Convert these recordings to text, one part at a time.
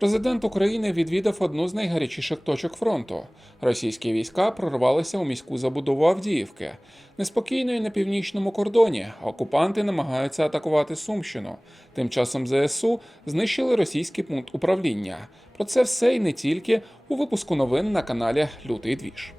Президент України відвідав одну з найгарячіших точок фронту. Російські війська прорвалися у міську забудову Авдіївки. Неспокійно і на північному кордоні окупанти намагаються атакувати Сумщину. Тим часом ЗСУ знищили російський пункт управління. Про це все і не тільки у випуску новин на каналі Лютий Двіж.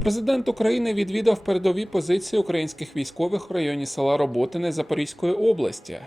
Президент України відвідав передові позиції українських військових в районі села Роботине Запорізької області.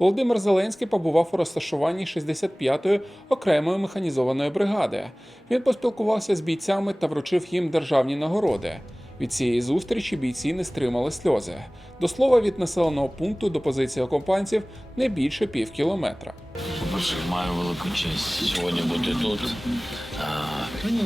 Володимир Зеленський побував у розташуванні 65-ї окремої механізованої бригади. Він поспілкувався з бійцями та вручив їм державні нагороди. Від цієї зустрічі бійці не стримали сльози. До слова, від населеного пункту до позиції окупантів не більше пів кілометра. По-перше, маю велику честь сьогодні бути тут,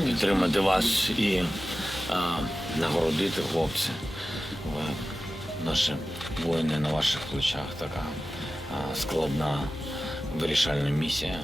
підтримати вас і нагородити хлопці. Ви наші воїни на ваших плечах така складна вирішальна місія.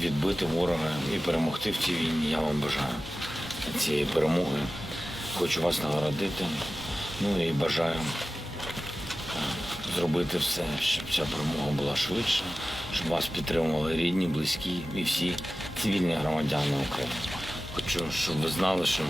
Відбити ворога і перемогти в цій війні. Я вам бажаю цієї перемоги. Хочу вас нагородити. Ну і бажаю зробити все, щоб ця перемога була швидше, щоб вас підтримували рідні, близькі і всі цивільні громадяни України. Хочу, щоб ви знали, що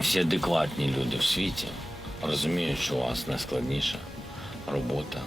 всі адекватні люди в світі розуміють, що у вас найскладніша робота,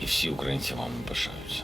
і всі українці вам пишаються.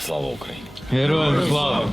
Слава Україні! Героям слава!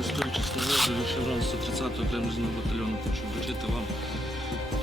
Історична служба шеврон 130 окремого батальйону хочу вручити вам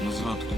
на згадку.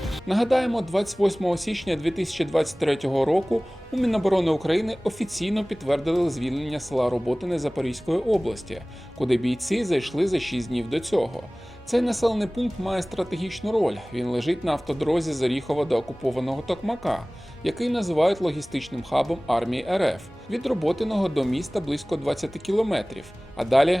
Нагадаємо, 28 січня 2023 року у Міноборони України офіційно підтвердили звільнення села Роботине Запорізької області, куди бійці зайшли за 6 днів до цього. Цей населений пункт має стратегічну роль. Він лежить на автодорозі з Оріхова до окупованого Токмака, який називають логістичним хабом армії РФ. Від Роботиного до міста близько 20 кілометрів, а далі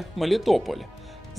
Мелітополь.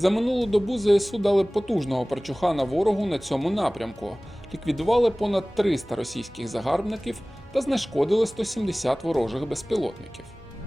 За минулу добу ЗСУ дали потужного парчухана ворогу на цьому напрямку, ліквідували понад 300 російських загарбників та знешкодили 170 ворожих безпілотників.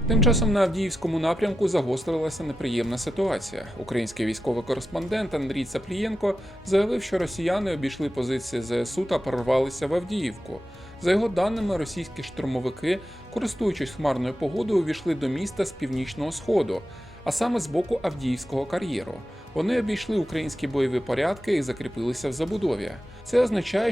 Тим часом на Авдіївському напрямку загострилася неприємна ситуація. Український військовий кореспондент Андрій Цаплієнко заявив, що росіяни обійшли позиції ЗСУ та прорвалися в Авдіївку. За його даними, російські штурмовики, користуючись хмарною погодою, увійшли до міста з північного сходу, а саме з боку Авдіївського кар'єру. Вони обійшли українські бойові порядки і закріпилися в забудові. Це означає,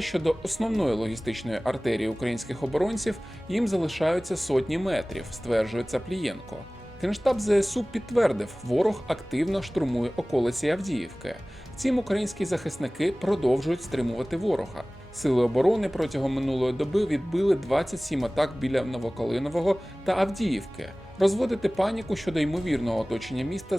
що до основної логістичної артерії українських оборонців їм залишаються сотні метрів, стверджує Цаплієнко. Генштаб ЗСУ підтвердив, ворог активно штурмує околиці Авдіївки. Втім, українські захисники продовжують стримувати ворога. Сили оборони протягом минулої доби відбили 27 атак біля Новокалинового та Авдіївки. Розводити паніку щодо ймовірного оточення міста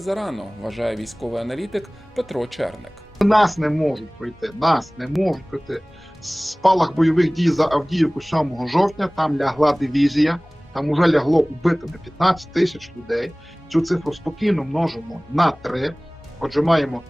зарано, вважає військовий аналітик Петро Черник. Нас не можуть пройти, нас не можуть пройти. Спалах бойових дій за Авдіївку 7 жовтня, там лягла дивізія, там уже лягло убитими 15 тисяч людей. Цю цифру спокійно множимо на 3. Отже, маємо,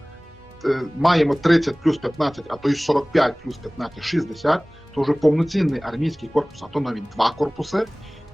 е, маємо 30 плюс 15, а то й 45 плюс 15, 60. То вже повноцінний армійський корпус, а то навіть два корпуси.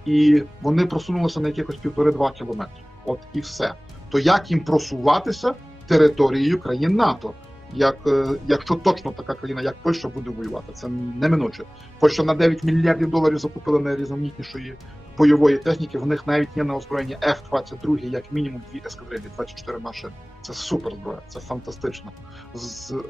І вони просунулися на якихось півтори-два кілометри. От і все. То як їм просуватися територією країн НАТО? Як е, якщо точно така країна, як Польща, буде воювати, це неминуче. Польща на 9 мільярдів доларів закупила найрізноманітнішої бойової техніки. В них навіть є на озброєнні F-22, як мінімум дві ескадрилі, 24 машини. Це супер зброя, це фантастична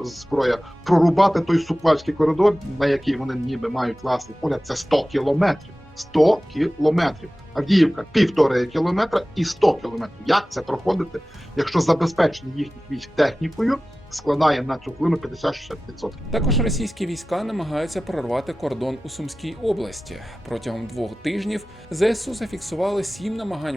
зброя. Прорубати той суквальський коридор, на який вони ніби мають власний погляд, це 100 кілометрів. 100 кілометрів. Авдіївка півтори кілометра і 100 кілометрів. Як це проходити, якщо забезпечення їхніх військ технікою складає на цю хвилину 50-60%? Також російські війська намагаються прорвати кордон у Сумській області. Протягом двох тижнів ЗСУ зафіксували сім намагань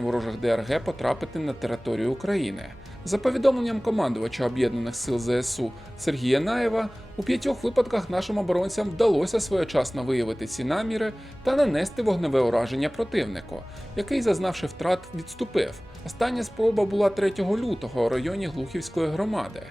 ворожих ДРГ потрапити на територію України. За повідомленням командувача об'єднаних сил ЗСУ Сергія Наєва, у п'ятьох випадках нашим оборонцям вдалося своєчасно виявити ці наміри та нанести вогневе ураження противнику, який, зазнавши втрат, відступив. Остання спроба була 3 лютого у районі Глухівської громади.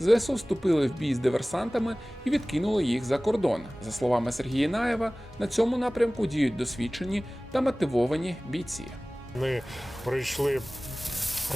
ЗСУ вступили в бій з диверсантами і відкинули їх за кордон. За словами Сергія Наєва, на цьому напрямку діють досвідчені та мотивовані бійці. Вони пройшли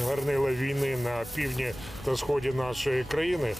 гарнила війни на півдні та сході нашої країни,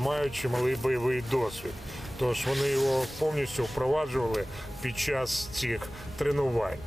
мають чималий бойовий досвід. Тож вони його повністю впроваджували під час цих тренувань.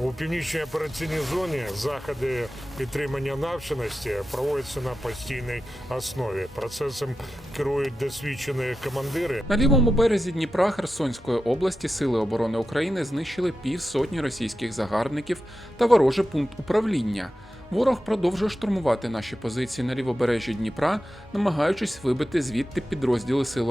У північній операційній зоні заходи підтримання навченості проводяться на постійній основі. Процесом керують досвідчені командири. На лівому березі Дніпра Херсонської області Сили оборони України знищили півсотні російських загарбників та ворожий пункт управління. Ворог продовжує штурмувати наші позиції на лівобережжі Дніпра, намагаючись вибити звідти підрозділи Сил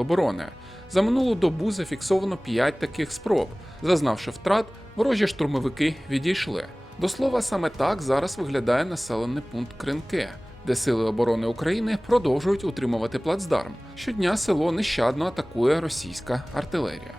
оборони. За минулу добу зафіксовано 5 таких спроб. Зазнавши втрат, ворожі штурмовики відійшли. До слова, саме так зараз виглядає населений пункт Кринке, де Сили оборони України продовжують утримувати плацдарм. Щодня село нещадно атакує російська артилерія.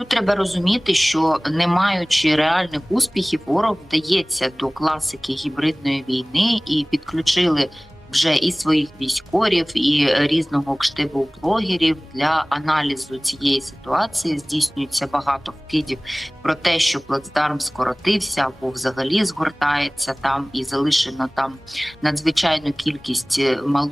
Тут треба розуміти, що не маючи реальних успіхів, ворог вдається до класики гібридної війни і підключили вже і своїх військорів, і різного кштибу блогерів для аналізу цієї ситуації. Здійснюється багато вкидів про те, що плацдарм скоротився або взагалі згортається там і залишено там надзвичайну кількість е, малу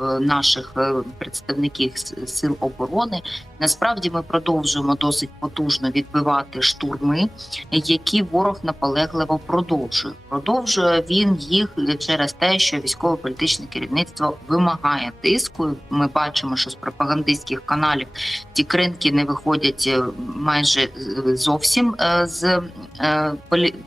е, наших е, представників сил оборони. Насправді ми продовжуємо досить потужно відбивати штурми, які ворог наполегливо продовжує. Продовжує він їх через те, що військово-політичне керівництво вимагає тиску. Ми бачимо, що з пропагандистських каналів ті кринки не виходять е, майже е, зовсім е, з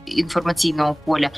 інформаційного поля.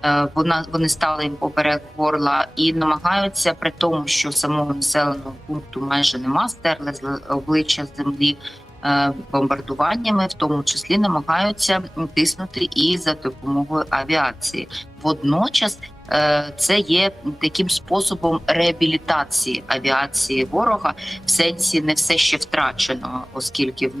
Е, Вона вони стали їм поперек горла і намагаються при тому, що самого населеного пункту майже нема, стерли з обличчя землі е, бомбардуваннями, в тому числі намагаються тиснути і за допомогою авіації. Водночас е, це є таким способом реабілітації авіації ворога, в сенсі не все ще втрачено, оскільки в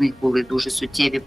них були дуже суттєві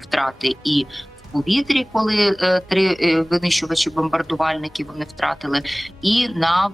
втрати і повітрі, коли е, три е, винищувачі бомбардувальники вони втратили, і на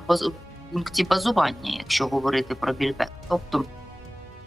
пункті базування, якщо говорити про більбек. Тобто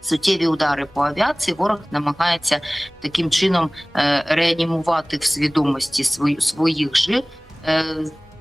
суттєві удари по авіації ворог намагається таким чином е, реанімувати в свідомості своїх же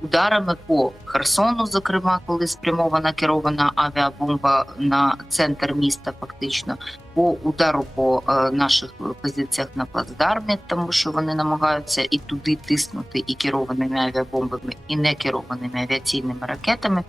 ударами по Херсону, зокрема, коли спрямована керована авіабомба на центр міста, фактично, по удару по е, наших позиціях на плацдармі, тому що вони намагаються і туди тиснути і керованими авіабомбами, і не керованими авіаційними ракетами.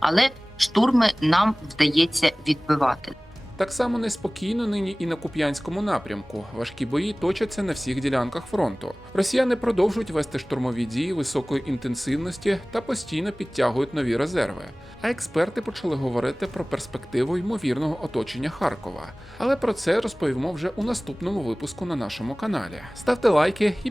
Але штурми нам вдається відбивати. Так само неспокійно нині і на Куп'янському напрямку. Важкі бої точаться на всіх ділянках фронту. Росіяни продовжують вести штурмові дії високої інтенсивності та постійно підтягують нові резерви. А експерти почали говорити про перспективу ймовірного оточення Харкова. Але про це розповімо вже у наступному випуску на нашому каналі. Ставте лайки і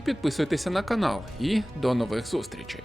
підписуйтеся на канал. І до нових зустрічей.